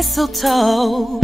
mistletoe.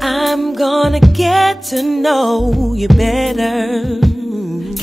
I'm gonna get to know you better.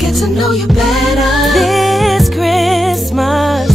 Get to know you better. This Christmas,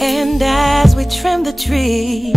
and as we trim the tree,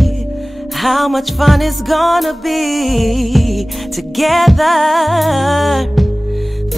how much fun it's gonna be together.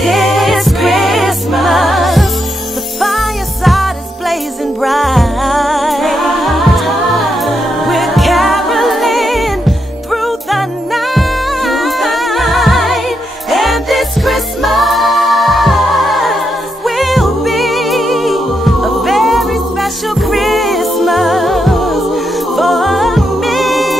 This Christmas,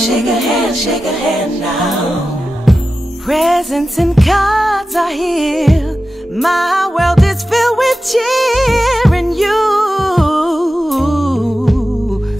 Shake a hand. Shake a hand, shake a hand now. Presents and cards are here. My world is filled with cheer and you.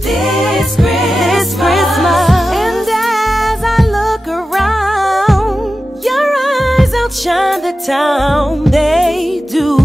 This This Christmas. And as I look around, your eyes outshine the town. They do.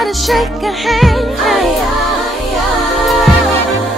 Everybody shake a hand.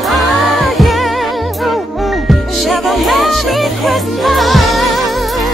Ah, yeah. Mm-mm. Shake Have a hand, shake Merry a hand Christmas.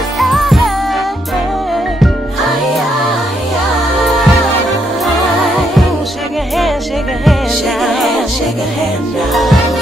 Shake a hand, shake a hand Shake a hand, shake a hand.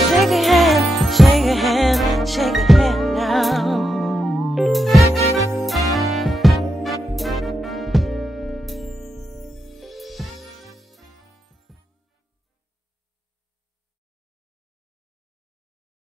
Shake a hand, shake a hand, a